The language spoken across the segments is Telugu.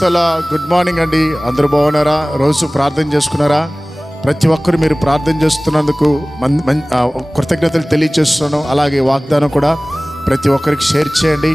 ప్రైస్తల గుడ్ మార్నింగ్ అండి. అందరూ బాగున్నారా? రోజు ప్రార్థన చేసుకున్నారా? ప్రతి ఒక్కరు మీరు ప్రార్థన చేస్తున్నందుకు మన్ కృతజ్ఞతలు తెలియజేస్తున్నాను అలాగే వాగ్దానం కూడా ప్రతి ఒక్కరికి షేర్ చేయండి.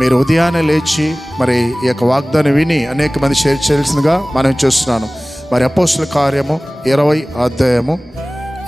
మీరు ఉదయాన్నే లేచి మరి ఈ యొక్క వాగ్దానం విని అనేక మంది షేర్ చేయాల్సిందిగా మనం చూస్తున్నాను. మరి అపోస్తుల కార్యము ఇరవై అధ్యాయము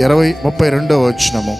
ఇరవై ముప్పై రెండవ వచ్చినము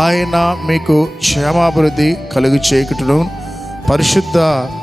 ఆయన మీకు క్షేమాభివృద్ధి కలుగు చేయకుటను పరిశుద్ధ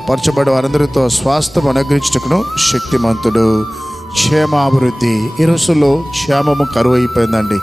పరచబడి వారందరితో స్వాస్థ్యం అనుగ్రహించుటకును శక్తిమంతుడు. క్షేమాభివృద్ధి. ఈ రోజుల్లో క్షేమము కరువు అయిపోయిందండి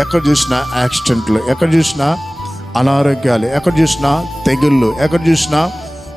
ఎక్కడ చూసినా యాక్సిడెంట్లు ఎక్కడ చూసినా అనారోగ్యాలు ఎక్కడ చూసినా తెగుళ్ళు ఎక్కడ చూసినా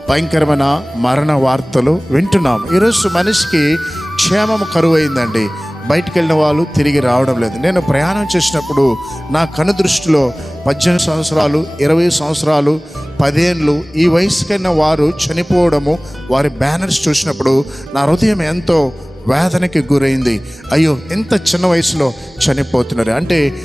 భయంకరమైన మరణ వార్తలు వింటున్నాం. ఈరోజు మనిషికి క్షేమం కరువైందండి. బయటికి వెళ్ళిన వాళ్ళు తిరిగి రావడం లేదు. నేను ప్రయాణం చేసినప్పుడు నా కను దృష్టిలో పద్దెనిమిది సంవత్సరాలు ఇరవై సంవత్సరాలు పదేళ్ళు ఈ వయసుకైన వారు చనిపోవడము వారి బ్యానర్స్ చూసినప్పుడు నా హృదయం ఎంతో వేదనకి గురైంది. అయ్యో ఎంత చిన్న వయసులో చనిపోతున్నారు. అంటే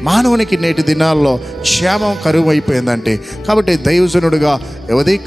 మానవునికి నేటి దినాల్లో క్షేమం కరువు అయిపోయిందంటే కాబట్టి దైవజనుడుగా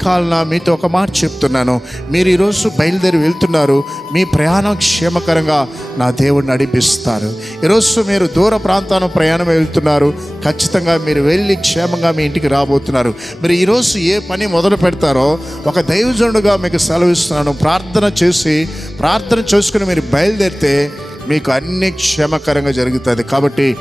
కాలన మీతో ఒక మాట చెప్తున్నాను. మీరు ఈరోజు బయలుదేరి వెళ్తున్నారు. మీ ప్రయాణం క్షేమకరంగా నా దేవుడు నడిపిస్తారు. ఈరోజు మీరు దూర ప్రాంతాన ప్రయాణం వెళ్తున్నారు. ఖచ్చితంగా మీరు వెళ్ళి క్షేమంగా మీ ఇంటికి రాబోతున్నారు. మీరు ఈరోజు ఏ పని మొదలు పెడతారో ఒక దైవజనుడుగా మీకు సెలవిస్తున్నాను. ప్రార్థన చేసి ప్రార్థన చేసుకుని మీరు బయలుదేరితే మీకు అన్ని క్షేమకరంగా జరుగుతుంది. కాబట్టి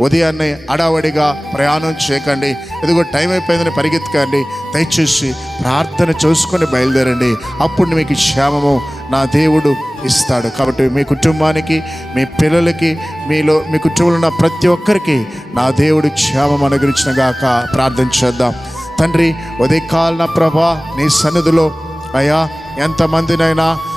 ఉదయాన్నే అడావడిగా ప్రయాణం చేయకండి. ఇదిగో టైం అయిపోయిందని పరిగెత్తుకోండి. దయచేసి ప్రార్థన చేసుకొని బయలుదేరండి. అప్పుడు మీకు క్షేమము నా దేవుడు ఇస్తాడు. కాబట్టి మీ కుటుంబానికి మీ పిల్లలకి మీలో మీ కుటుంబంలో ఉన్న ప్రతి ఒక్కరికి నా దేవుడు క్షేమం అనుగ్రహించిన గాక ప్రార్థన చేద్దాం. తండ్రి ఉదయకాలన ప్రభా నీ సన్నిధిలో అయ్యా ఎంతమందినైనా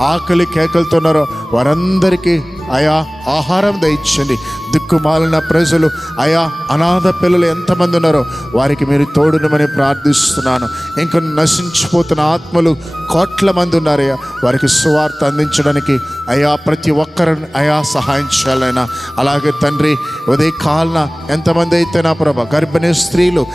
ఆకలి కేకలుతున్నారో వారందరికీ అయా ఆహారం దయించండి దిక్కుమాలిన ప్రజలు అయా అనాథ పిల్లలు ఎంతమంది ఉన్నారో వారికి మీరు తోడునమని ప్రార్థిస్తున్నాను. ఇంకా నశించిపోతున్న ఆత్మలు కోట్ల మంది ఉన్నారయ్యా. వారికి సువార్త అందించడానికి అయా ప్రతి ఒక్కరిని అయా సహాయం చేయాలైనా. అలాగే తండ్రి ఉదయ కాలన ఎంతమంది అయితే నా ప్రభ గర్భిణీ స్త్రీలు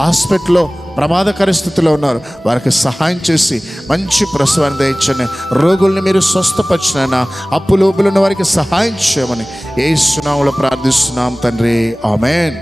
హాస్పిటల్లో ప్రమాదకర స్థితిలో ఉన్నారు. వారికి సహాయం చేసి మంచి ప్రసవాన్ని దయచండి రోగుల్ని మీరు స్వస్థపరిచిన అప్పులోపులున్న వారికి సహాయం చేయమని ఏ సునాములో ప్రార్థిస్తున్నాం తండ్రి. ఆమెన్.